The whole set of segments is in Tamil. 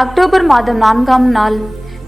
அக்டோபர் மாதம் நான்காம் நாள்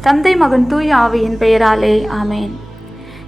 தந்தை மகன் தூய ஆவியின் பெயராலே ஆமேன்.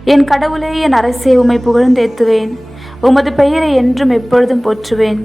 என் கடவுளே என் அரசே உம்மை புகழ்ந்தேத்துவேன் உமது பெயரை என்றும் எப்பொழுதும் போற்றுவேன்.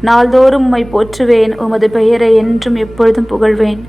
நாள்தோறும் உம்மை போற்றுவேன். உமது பெயரை என்றும் எப்பொழுதும் புகழ்வேன்.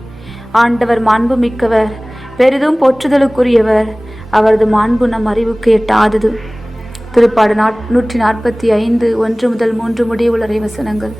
ஆண்டவர் மாண்பு மிக்கவர் பெரிதும் போற்றுதலுக்குரியவர். அவரது மாண்பு நம் அறிவுக்கு எட்டாதது. திருப்பாடு நாட் நூற்றி நாற்பத்தி ஐந்து ஒன்று முதல் மூன்று முடிவுள்ளரை வசனங்கள்.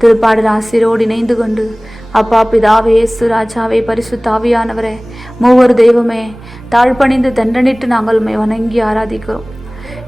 திருப்பாடு ஆசிரோடு இணைந்து கொண்டு அப்பா பிதாவே ராஜாவே பரிசுத்தாவியானவரே மூவர் தெய்வமே தாழ்பணிந்து தண்டனிட்டு நாங்கள் வணங்கி ஆராதிக்கிறோம்.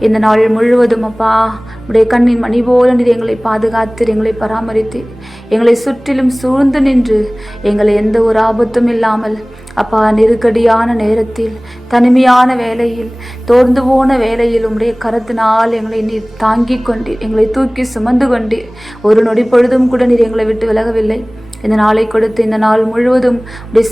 இந்த நாள் முழுவதும் அப்பா உடைய கண்ணின் மணி போல நீர் எங்களை பாதுகாத்து எங்களை பராமரித்து எங்களை சுற்றிலும் சூழ்ந்து நின்று எங்களை எந்த ஒரு ஆபத்தும் இல்லாமல் அப்பா நெருக்கடியான நேரத்தில் தனிமையான வேலையில் தோர்ந்து போன வேலையில் உம்முடைய கரத்தினால் எங்களை நீர் தாங்கிக் கொண்டீர் எங்களை தூக்கி சுமந்து கொண்டீர். ஒரு நொடி பொழுதும் கூட நீர் எங்களை விட்டு விலகவில்லை. இந்த நாளை கொடுத்து இந்த நாள் முழுவதும் உடைய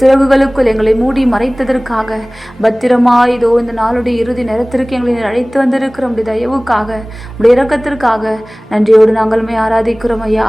சிறகுகளுக்குள் எங்களை மூடி மறைத்ததற்காக பத்திரமாய் இதோ இந்த நாளுடைய இறுதி நேரத்திற்கு எங்களை அழைத்து வந்திருக்கிற உடைய தயவுக்காக உடைய இறக்கத்திற்காக நன்றியோடு நாங்கள் ஆராதிக்கிறோம் ஐயா.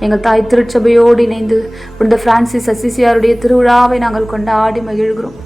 எங்கள் தாய் திருச்சபையோடு இணைந்து இந்த பிரான்சிஸ் அசிசியாருடைய திருவிழாவை நாங்கள் கொண்டாடி மகிழ்கிறோம்.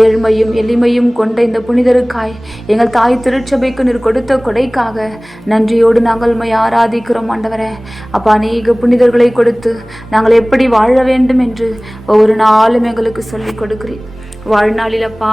ஏழ்மையும் எளிமையும் கொண்ட இந்த புனிதருக்காய் எங்கள் தாய் திருச்சபைக்கு நீர் கொடுத்த கொடைக்காக நன்றியோடு நாங்கள் ஆராதிக்கிறோம் ஆண்டவரே. அப்பா அநேக புனிதர்களை கொடுத்து நாங்கள் எப்படி வாழ வேண்டும் என்று ஒவ்வொரு நாளும் எங்களுக்கு சொல்லிக் கொடுக்கிறேன் வாழ்நாளிலப்பா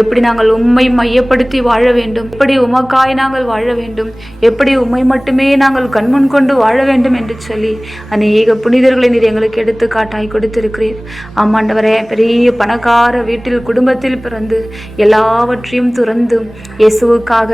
எப்படி நாங்கள் உம்மை மையப்படுத்தி வாழ வேண்டும்? எப்படி உமக்காய் நாங்கள் வாழ வேண்டும்? எப்படி உம்மை மட்டுமே நாங்கள் கண்முன் கொண்டு வாழ வேண்டும் என்று சொல்லி அநேக புனிதர்களை நீர் எங்களுக்கு எடுத்து காட்டாய் கொடுத்திருக்கிறீர். ஆமாண்டவரே பெரிய பணக்கார வீட்டில் குடும்பத்தில் பிறந்து எல்லாவற்றையும் துறந்து இயேசுவுக்காக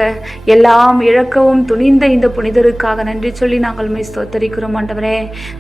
எல்லாம் இழக்கவும் துணிந்த இந்த புனிதருக்காக நன்றி சொல்லி நாங்கள் மை ஸ்தோத்தரிக்கிறோம் ஆண்டவரே.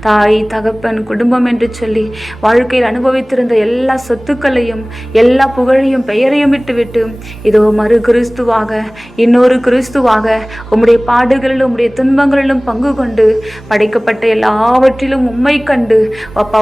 தாய் தகப்பன் குடும்பம் என்று சொல்லி வாழ்க்கையில் அனுபவித்திருந்த எல்லா சொத்துக்களையும் எல்லா எல்லா புகழையும் பெயரையும் விட்டுவிட்டு இதோ மறு கிறிஸ்துவாக இன்னொரு கிறிஸ்துவாக உம்முடைய பாடுகளிலும் உம்முடைய துன்பங்களிலும் பங்கு கொண்டு படைக்கப்பட்ட எல்லாவற்றிலும் உம்மை கண்டு அப்பா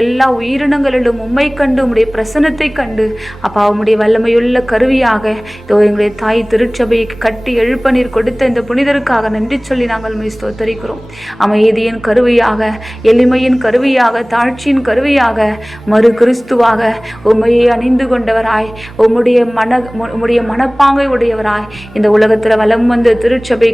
எல்லா உயிரினங்களிலும் உம்மை கண்டு உம்முடைய பிரசனத்தை கண்டு அப்பா உம்முடைய வல்லமையுள்ள கருவியாக இதோ எங்களுடைய தாய் திருச்சபையை கட்டி எழுப்ப நீர் கொடுத்த இந்த புனிதருக்காக நன்றி சொல்லி நாங்கள் உம்மை ஸ்தோத்தரிக்கிறோம். அமைதியின் கருவியாக எளிமையின் கருவியாக தாழ்ச்சியின் கருவியாக மறு கிறிஸ்துவாக உம்மையை அணிந்து கொண்டவராய் உம்முடைய மன உம்முடைய மனப்பாங்கை உடையவராய். இந்த உலகத்தில் வலம் வந்து திருச்சபை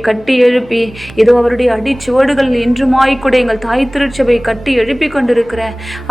கட்டி எழுப்பி இதோ அவருடைய அடிச்சுவடுகள் இன்றுமாய் கூட எங்கள் தாய் திருச்சபை கட்டி எழுப்பி கொண்டிருக்கிற.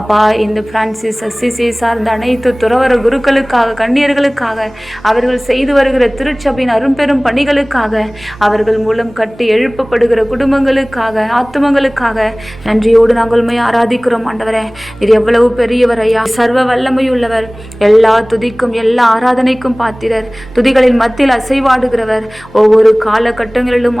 அப்பா இந்த பிரான்சிஸ் அசிசி சார்ந்த அனைத்து துறவர குருக்களுக்காக கண்ணியர்களுக்காக அவர்கள் செய்து வருகிற திருச்சபையின் அரும்பெரும் பணிகளுக்காக அவர்கள் மூலம் கட்டி எழுப்பப்படுகிற குடும்பங்களுக்காக ஆத்துமங்களுக்காக நன்றியோடு நாங்கள் உண்மை ஆராதிக்கிறோம் ஆண்டவரே. இது எவ்வளவு பெரியவர் ஐயா. சர்வ வல்லமையுள்ளவர். எல்லா துதிக்கும் எல்லா ஆராதனைக்கும் பாத்திரர். துதிகளின் மத்தியில் அசைவாடுகிறவர். ஒவ்வொரு காலகட்டங்களிலும்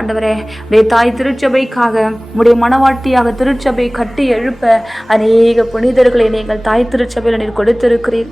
ஆண்டவரே உடைய தாய் திருச்சபைக்காக உடைய மனவாட்டியாக திருச்சபை கட்டி எழுப்ப அநேக புனிதர்களை நீங்கள் தாய் திருச்சபையில் நீர் கொடுத்திருக்கிறீர்.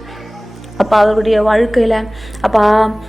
அப்பா அவருடைய வாழ்க்கையில் அப்பா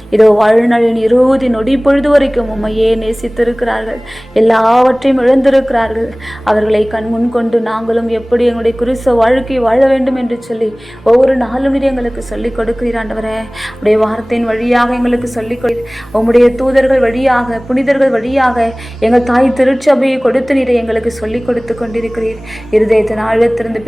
இதோ வாழ்நாளின் இருபது நொடி பொழுது வரைக்கும் உண்மையே நேசித்திருக்கிறார்கள். எல்லாவற்றையும் இழந்திருக்கிறார்கள். அவர்களை கண்முன் கொண்டு நாங்களும் எப்படி எங்களுடைய குருச வாழ்க்கை வாழ வேண்டும் என்று சொல்லி ஒவ்வொரு நாளும் எங்களுக்கு சொல்லிக் கொடுக்கிறாண்டவரே உடைய வார்த்தையின் வழியாக எங்களுக்கு சொல்லிக் கொடு உம்முடைய தூதர்கள் வழியாக புனிதர்கள் வழியாக எங்கள் தாய் திருச்சபையை கொடுத்து நீரை எங்களுக்கு சொல்லிக் கொடுத்து கொண்டிருக்கிறீர். இருதயத்தின் ஆழத்திலிருந்து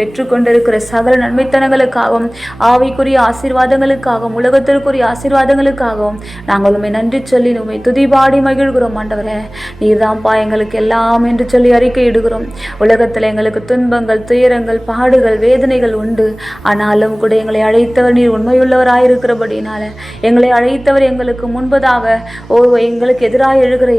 பெற்றுக்கொண்டிருக்கிற சகல நன்மைத்தனங்களுக்காகவும் ஆவிக்குரிய ஆசீர்வாத ஆசீர்வாதங்களுக்காகவும் உலகத்திற்குரிய ஆசீர்வாதங்களுக்காகவும் நாங்கள் உண்மை நன்றி சொல்லி உண்மை துதிபாடி மகிழ்கிறோம் ஆண்டவரே. நீர்தான்ப்பா எங்களுக்கு எல்லாம் என்று சொல்லி அறிக்கையிடுகிறோம் உலகத்தில் எங்களுக்கு துன்பங்கள் துயரங்கள் பாடுகள் வேதனைகள் உண்டு. ஆனாலும் கூட எங்களை அழைத்தவர் நீர் உண்மையுள்ளவராயிருக்கிறபடினால எங்களை அழைத்தவர் எங்களுக்கு முன்பதாக ஓ எங்களுக்கு எதிராக எழுகிற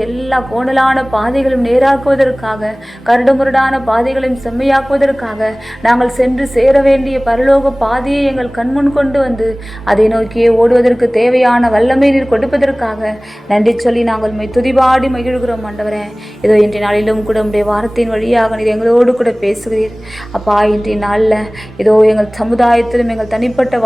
எல்லா கோணலான பாதைகளும் நேராக்குவதற்காக கரடுமுரடான பாதைகளையும் செம்மையாக்குவதற்காக நாங்கள் சென்று சேர வேண்டிய பரலோக பாதையை எங்கள் கண்முன் கொண்டு வந்து அதை நோக்கியே ஓடுவதற்கு தேவையான வல்லமை நீர் கொடுப்பதற்காக. நன்றி சொல்லி நாங்கள் உண்மை துதிபாடி மகிழ்கிறோம் ஆண்டவரே. இதோ இன்றைய நாளிலும் கூட உடைய வாரத்தின் வழியாக நீர் எங்களோடு கூட பேசுகிறீர். அப்பா இன்றைய நாளில் இதோ எங்கள் சமுதாயத்திலும் எங்கள் தனிப்பட்ட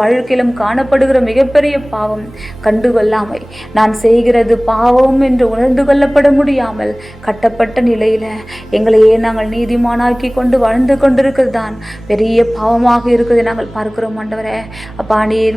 வாழ்க்கையிலும் காணப்படுகிற மிகப்பெரிய பாவம். கண்டு கொள்ளாமை. நான் செய்கிறது பாவம் என்று உணர்ந்து கொள்ளப்பட முடியாமல் கட்டப்பட்ட நிலையில் எங்களையே நாங்கள் நீதிமானாக்கி கொண்டு வாழ்ந்து கொண்டிருக்கிறது தான் பெரிய பாவமாக இருக்கிறதை நாங்கள் பார்க்கிறோம் ஆண்டவரே. அப்பா நீர்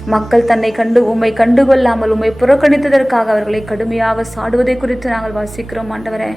மக்கள் தன்னை கண்டு உம்மை கண்டுகொள்ளாமல் உம்மை புறக்கணித்ததற்காக அவர்களை கடுமையாக சாடுவதை குறித்து நாங்கள் வாசிக்கிறோம் ஆண்டவரே.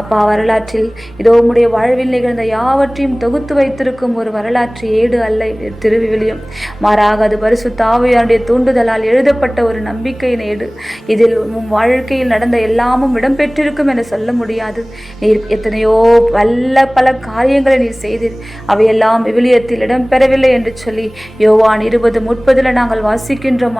அப்பா வரலாற்றில் இதோ உம்முடைய வாழ்வில் நிகழ்ந்த யாவற்றையும் தொகுத்து வைத்திருக்கும் ஒரு வரலாற்று ஏடு அல்ல இது திருவிவிலியம். மாறாக அது பரிசு தாவையாருடைய தூண்டுதலால் எழுதப்பட்ட ஒரு நம்பிக்கையின் ஏடு. இதில் உம் வாழ்க்கையில் நடந்த எல்லாமும் இடம்பெற்றிருக்கும் என சொல்ல முடியாது. நீர் எத்தனையோ பல்ல பல காரியங்களை நீர் செய்தீர். அவையெல்லாம் விவிலியத்தில் இடம்பெறவில்லை என்று சொல்லி யோவான் இருபது முப்பதில் நாங்கள் வாசிக்கின்றோம்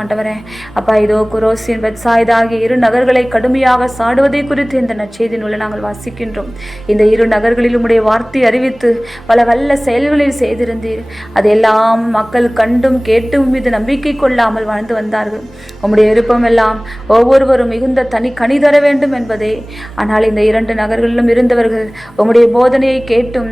ஆண்டவரே அப்பா இதோ குரோசின் பெட்சாய்தா ஆகிய இரு நகர்களை கடுமையாக சாடுவதை குறித்து இந்த நச்செய்தி நூலை நாங்கள் வாசிக்கின்றோம். இந்த இரு நகர்களில் உடைய வார்த்தை அறிவித்து பல வல்ல செயல்களில் செய்திருந்தீர். அதையெல்லாம் மக்கள் கண்டும் கேட்டும் மீது நம்பிக்கை கொள்ளாமல் வாழ்ந்து வந்தார்கள். உம்முடைய விருப்பம் எல்லாம் ஒவ்வொருவரும் மிகுந்த தனி கனி தர வேண்டும் என்பதே. ஆனால் இந்த இரண்டு நகர்களிலும் இருந்தவர்கள் உம்முடைய போதனையை கேட்டும்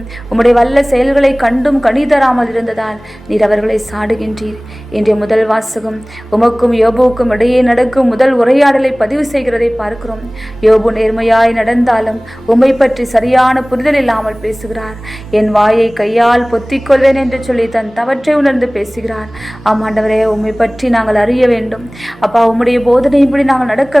உம்முடைய வல்ல செயல்களை கண்டும் கனி தராமல் இருந்ததால் நீர் அவர்களை சாடுகின்றீர். இன்றைய முதல் வாசகம். உமக்கும் யோபுவுக்கும் இடையே நடக்கும் முதல் உரையாடலை பதிவு செய்கிறதை பார்க்கிறோம். யோபு நேர்மையாய் நடந்தாலும் உம்மை பற்றி சரியான புரிதல் இல்லாமல் பேசுகிறார். என் வாயை கையால் பொத்திக்கொள்வேன் என்று சொல்லி தன் தவற்றை உணர்ந்து பேசுகிறார். ஆமாண்டவரே உம்மை பற்றி நாங்கள் அறிய வேண்டும். அப்பா உம்முடைய போதனையின்படி நாங்கள் நடக்க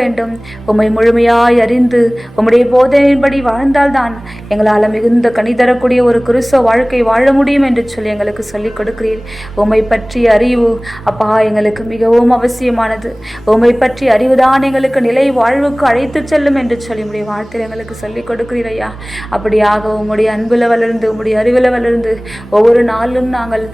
வேண்டும். உம்மை முழுமையாய் அறிந்து உம்முடைய போதனையின்படி வாழ்ந்தால்தான் எங்களால் மிகுந்த கனி தரக்கூடிய ஒரு கிறிஸ்தவ வாழ்க்கை வாழ முடியும் என்று சொல்லி எங்களுக்கு சொல்லிக் கொடுக்கிறீர். உம்மை பற்றிய அறிவு அப்பா எங்களுக்கு மிகவும் அவசியமானது. உம்மை பற்றி அறிவுதான் எங்களுக்கு நிலை வாழ்வுக்கு அழைத்து செல்லும் என்று சொல்லி உடைய வாழ்த்தில் எங்களுக்கு சொல்லிக் கொடுக்கிறீரையா அப்படியாக உம்முடைய அன்புல வளர்ந்து உம்முடைய அறிவில் வளர்ந்து ஒவ்வொரு நாளும் நாங்கள்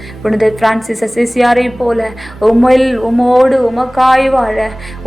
புனித பிரான்சிஸ் அசிசியாரை போல உம்மையில் உம்மோடு உமக்காய் வாழ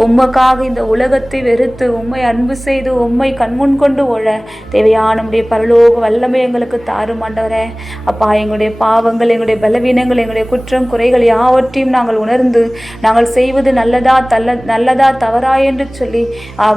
உமக்காக இந்த உலகத்தை வெறுத்து உம்மை அன்பு செய்து உம்மை கண்முன் கொண்டு ஓழ தேவையான நம்முடைய பரலோக வல்லமை எங்களுக்கு தாரும் ஆண்டவரே. அப்பா எங்களுடைய பாவங்கள் எங்களுடைய பலவீனங்கள் எங்களுடைய குற்றம் குறைகள் யாவற்றையும் நாங்கள் உணர்ந்து நாங்கள் செய்வது நல்லதா தல்ல நல்லதா தவறா என்று சொல்லி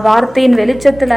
வார்த்தையின் வெளிச்சத்தில்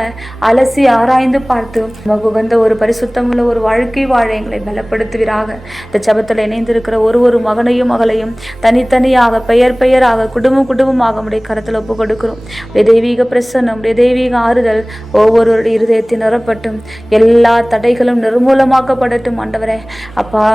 அலசி ஆராய்ந்து பார்த்து உகந்த ஒரு பரிசுத்தமுள்ள ஒரு வாழ்க்கை வாழ எங்களை பலப்படுத்துவீராக. இந்த ஜபத்தில் இணைந்திருக்கிற ஒரு ஒரு மகனையும் மகளையும் தனித்தனியாக பெயர் பெயராக குடும்பம் குடும்பமாக உடைய கருத்தில் ஒப்பு கொடுக்கிறோம். தெய்வீக பிரசன்னம் உடைய தெய்வீக ஆறுதல் ஒவ்வொருடைய இருதயத்தை நிறப்பட்டும் எல்லா தடைகளும் நிர்மூலமாக்கப்படட்டும் ஆண்டவரே. அப்பா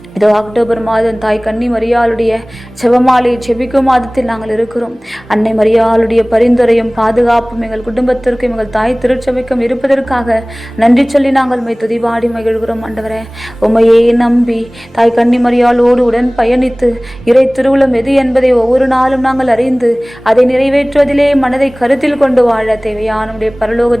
இதோ அக்டோபர் மாதம் தாய் கன்னி மரியாளுடைய செவமாலை செபிக்கும் மாதத்தில் நாங்கள் இருக்கிறோம். அன்னை மரியாளுடைய பரிந்துரையும் பாதுகாப்பும் எங்கள் குடும்பத்திற்கும் எங்கள் தாய் திருச்சபைக்கும் இருப்பதற்காக நன்றி சொல்லி நாங்கள் உண்மை துதிவாடி மகிழ்கிறோம் ஆண்டவரே. உமையே நம்பி தாய் கன்னி மரியாளோடு உடன் பயணித்து இறை திருவுளம் எது என்பதை ஒவ்வொரு நாளும் நாங்கள் அறிந்து அதை நிறைவேற்றுவதிலே மனதை கருத்தில் கொண்டு வாழ தேவையானுடைய பரலோக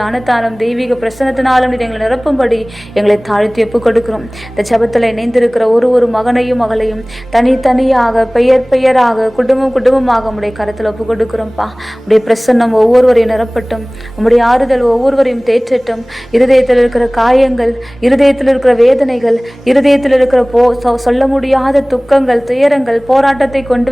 ஞானத்தாலும் தெய்வீக பிரசனத்தினாலும் எங்களை நிரப்பும்படி எங்களை தாழ்த்தி ஒப்புக் கொடுக்கிறோம். இந்த ஜபத்தில் இணைந்திருக்கிற ஒரு ஒரு மகனையும் மகளையும் தனித்தனியாக பெயர் பெயராக குடும்பம் குடும்பமாக உடைய கரத்தில் ஒப்பு கொடுக்குறோம்ப்பா உடைய பிரசன்னம் ஒவ்வொருவரையும் நிரப்பட்டும். உம்முடைய ஆறுதல் ஒவ்வொருவரையும் தேற்றட்டும். இருதயத்தில் இருக்கிற காயங்கள் இருதயத்தில் இருக்கிற வேதனைகள் இருதயத்தில் இருக்கிற போ சொல்ல முடியாத துக்கங்கள் துயரங்கள் போராட்டத்தை கொண்டு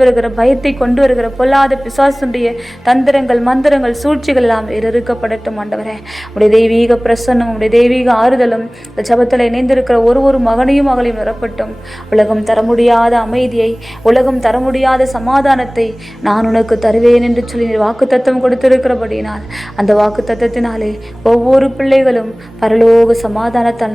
வருகிற பயத்தை கொண்டு வருகிற பொல்லாத பிசாசுடைய தந்திரங்கள் மந்திரங்கள் சூழ்ச்சிகள் எல்லாம் இருக்கப்படட்டும் ஆண்டவரே. உடைய தெய்வீக பிரசன்னம் உடைய தெய்வீக ஆறுதலும் இந்த ஜபத்தில் இணைந்திருக்கிற ஒரு ஒரு மகனையும் மகளையும் நிரப்பட்டும். உலகம் தர முடியாத அமைதியை உலகம் தர முடியாத சமாதானத்தை நான் உனக்கு தருவேன் என்று சொல்லி நீர் வாக்கு தத்துவம் கொடுத்திருக்கிறபடியினால் அந்த வாக்கு தத்துவத்தினாலே ஒவ்வொரு பிள்ளைகளும் பரலோக சமாதானத்தால்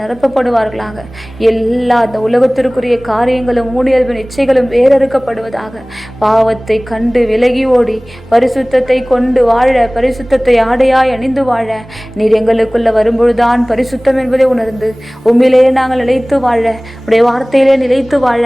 நிரப்பப்படுவார்களாக. எல்லா அந்த உலகத்திற்குரிய காரியங்களும் ஊழியர்வின் இச்சைகளும் வேறறுக்கப்படுவதாக பாவத்தை கண்டு விலகி ஓடி பரிசுத்தத்தை கொண்டு வாழ பரிசுத்தத்தை ஆடையாய் அணிந்து வாழ நீர் எங்களுக்குள்ள வரும்பொழுதுதான் பரிசுத்தம் என்பதை உணர்ந்து உண்மையிலேயே நாங்கள் நிலைத்து வாழ உடைய வார்த்தையிலே நிலைத்து வாழ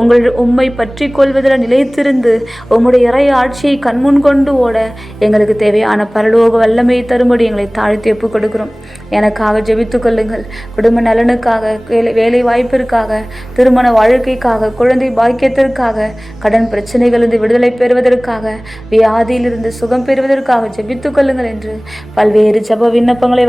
உங்கள் உம்மை பற்றி கொள்வதில் நிலைத்திருந்து உம்முடைய இறை ஆட்சியை கண்முன் கொண்டு ஓட எங்களுக்கு தேவையான பரலோக வல்லமையை தரும்படி எங்களை தாழ்த்தி ஒப்புக் கொடுக்கிறோம். எனக்காக ஜெபித்து கொள்ளுங்கள். குடும்ப நலனுக்காக வேலை வேலை வாய்ப்பிற்காக திருமண வாழ்க்கைக்காக குழந்தை பாக்கியத்திற்காக கடன் பிரச்சனைகளிலிருந்து விடுதலை பெறுவதற்காக வியாதியிலிருந்து சுகம் பெறுவதற்காக ஜெபித்துக் கொள்ளுங்கள் என்று பல்வேறு ஜெப விண்ணப்பங்களை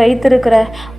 வைத்திருக்கிற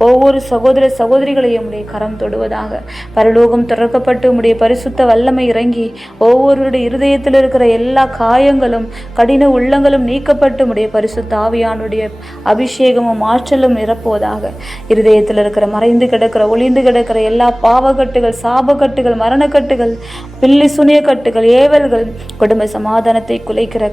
ஒவ்வொரு சகோதர சகோதரிகளையும் உடைய கரம் தொடுவதாக. பரலோகம் திறக்கப்பட்டு உம்முடைய பரிசுத்த வல்லமை இறங்கி ஒவ்வொருவருடைய இருதயத்தில் இருக்கிற எல்லா காயங்களும் கடின உள்ளங்களும் நீக்கப்பட்டு உடைய பரிசுத்த ஆவியானுடைய அபிஷேகமும் ஆற்றலும் நிரப்புவதாக. இருதயத்தில் இருக்கிற மறைந்து கிடக்கிற ஒளிந்து கிடக்கிற எல்லா பாவக்கட்டுகள் சாபக்கட்டுகள் மரணக்கட்டுகள் பில்லி சுனிய கட்டுகள் ஏவல்கள் குடும்ப சமாதானத்தை குலைக்கிற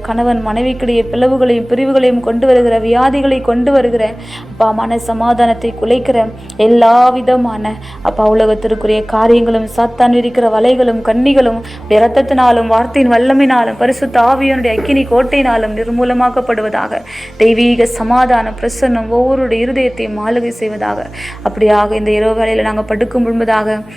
கணவன் மனைவிக்கிடையே பிளவுகளையும் பிரிவுகளையும் கொண்டு வருகிற வியாதிகளை கொண்டு வருகிற அப்பா மன சமாதானத்தை குலைக்கிற எல்லா விதமான அப்பா உலகத்திற்குரிய காரியங்களும் சாத்தான் இருக்கிற வலைகளும் கண்ணிகளும் ரத்தத்தினாலும் இரத்தத்தினாலும் வார்த்தையின் வல்லமினாலும் பரிசுத்த ஆவியனுடைய அக்கினி கோட்டையினாலும் நிர்மூலமாக்கப்படுவதாக. தெய்வீக சமாதானம் பிரசன்னம் ஒவ்வொருடைய இருதயத்தையும் ஆளுகை செய்வதாக. அப்படியாக இந்த இரவு வேளையில் நாங்கள் படுக்கும் முழுவதாக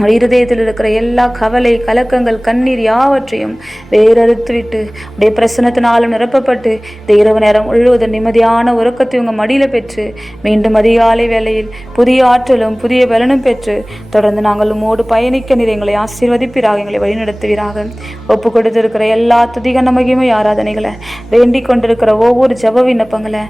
உடைய இருதயத்தில் இருக்கிற எல்லா கவலை கலக்கங்கள் கண்ணீர் யாவற்றையும் வேறறுத்து விட்டு உடைய பிரசனத்தினாலும் நிரப்பப்பட்டு இந்த இரவு நேரம் முழுவதும் நிம்மதியான உறக்கத்தை உங்கள் மடியில் பெற்று மீண்டும் அதிகாலை வேளையில் புதிய ஆற்றலும் புதிய பலனும் பெற்று தொடர்ந்து நாங்கள் உம்மோடு பயணிக்க நீர் எங்களை ஆசீர்வதிப்பீராக எங்களை வழிநடத்துவீராக. ஒப்பு கொடுத்திருக்கிற எல்லா துதிகன மகிமை ஆராதனைகளை வேண்டிக் கொண்டிருக்கிற ஒவ்வொரு ஜெப விண்ணப்பங்களை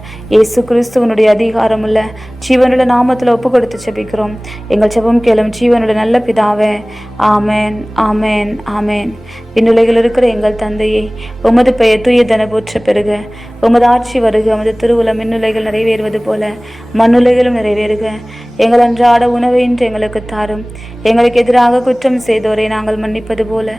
இயேசு கிறிஸ்துவனுடைய அதிகாரமுள்ள ஜீவனுள்ள நாமத்தில் ஒப்பு கொடுத்து ஜபிக்கிறோம். எங்கள் ஜபம் கேளும் ஜீவனுடைய நல்ல பிதாவே ஆமேன் ஆமேன் ஆமேன். விண்ணுலகில் இருக்கிற எங்கள் தந்தையே உமது பெயர் தூயதன போற்ற பெருக. உமது ஆட்சி வருக உமது திருவுளம் மின்னுலைகள் நிறைவேறுவது போல மண்ணுலைகளும் நிறைவேறுக. எங்கள் அன்றாட உணவை இன்று எங்களுக்கு தாரும். எங்களுக்கு எதிராக குற்றம் செய்தோரை நாங்கள் மன்னிப்பது போல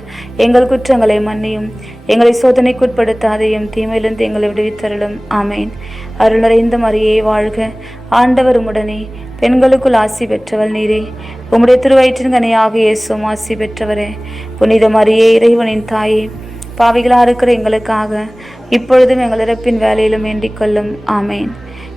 எங்கள் குற்றங்களை மன்னியும். எங்களை சோதனைக்குட்படுத்தாதையும் தீமையிலிருந்து எங்களை விடுவித்தருளும். ஆமேன். அருள் நிறைந்த மறியே வாழ்க. ஆண்டவர் உடனே பெண்களுக்குள் ஆசி பெற்றவள் நீரே. உம்முடைய திருவயிற்றின் கனியாக இயேசும் ஆசி பெற்றவரே. புனித மரியே இறைவனின் தாயே பாவிகளாக இருக்கிற எங்களுக்காக இப்பொழுதும் எங்கள் இறப்பின் வேலையிலும் வேண்டிக் கொள்ளும். ஆமேன்.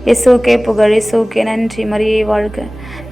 இயேசுக்கே புகழ் இயேசுக்கே நன்றி. மரியை வாழ்க.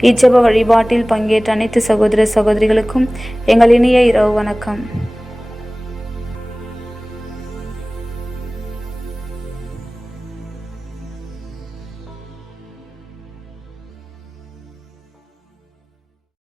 இச்சப வழிபாட்டில் பங்கேற்ற அனைத்து சகோதர சகோதரிகளுக்கும் எங்கள் இனிய இரவு வணக்கம்.